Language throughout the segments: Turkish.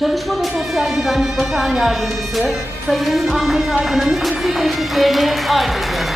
Çalışma ve Sosyal Güvenlik Bakan Yardımcısı Sayın Ahmet Aydın'ın kürsü teşriflerini arz ediyorum.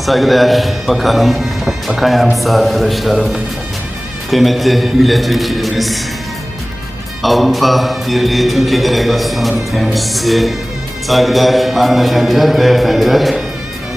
Saygıdeğer Bakanım, Bakan Yardımcısı arkadaşlarım, kıymetli milletvekilimiz, Avrupa Birliği Türkiye Delegasyonu temsilcisi, saygıdeğer hanımefendiler, beyefendiler,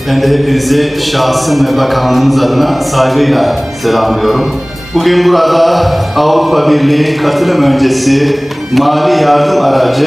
ben de hepinizi şahsım ve bakanlığımız adına saygıyla selamlıyorum. Bugün burada Avrupa Birliği katılım öncesi mali yardım aracı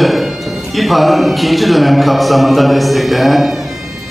İPA'nın ikinci dönem kapsamında desteklenen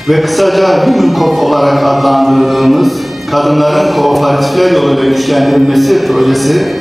ve kısaca Human olarak adlandırdığımız kadınların kooperatifler yoluyla güçlendirilmesi projesi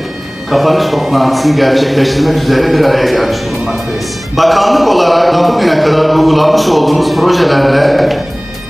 kapanış toplantısını gerçekleştirmek üzere bir araya gelmiş bulunmaktayız. Bakanlık olarak da bugüne kadar uygulamış olduğumuz projelerle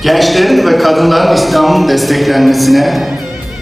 gençlerin ve kadınların istihdamının desteklenmesine,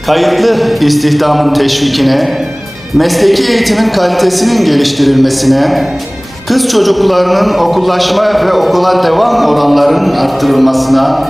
kayıtlı istihdamın teşvikine, mesleki eğitimin kalitesinin geliştirilmesine, kız çocuklarının okullaşma ve okula devam oranlarının arttırılmasına,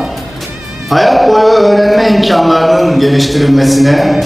hayat boyu öğrenme imkanlarının geliştirilmesine,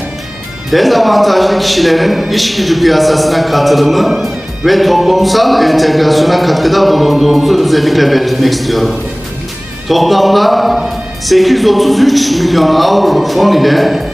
dezavantajlı kişilerin iş gücü piyasasına katılımı ve toplumsal entegrasyona katkıda bulunduğumuzu özellikle belirtmek istiyorum. Toplamda 833 milyon avroluk fon ile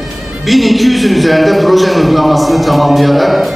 1200'ün üzerinde projenin uygulamasını tamamlayarak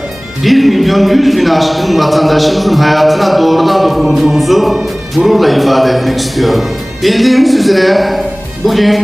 1 milyon 100 bin aşkın vatandaşımızın hayatına doğrudan dokunduğumuzu gururla ifade etmek istiyorum. Bildiğimiz üzere bugün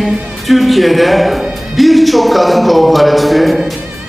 Türkiye'de birçok kadın kooperatifi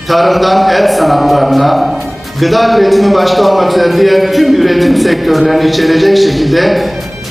tarımdan el sanatlarına, gıda üretimi başta olmak üzere diğer tüm üretim sektörlerini içerecek şekilde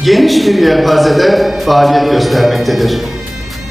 geniş bir yelpazede faaliyet göstermektedir.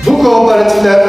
Bu kooperatifler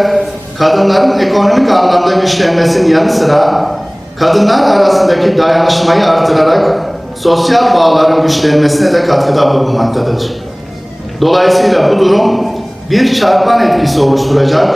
kadınların ekonomik anlamda güçlenmesinin yanı sıra kadınlar arasındaki dayanışmayı artırarak sosyal bağların güçlenmesine de katkıda bulunmaktadır. Dolayısıyla bu durum bir çarpan etkisi oluşturacak,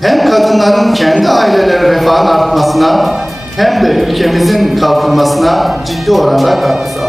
hem kadınların kendi aileleri refahın artmasına hem de ülkemizin kalkınmasına ciddi oranda katkı sağlayacak.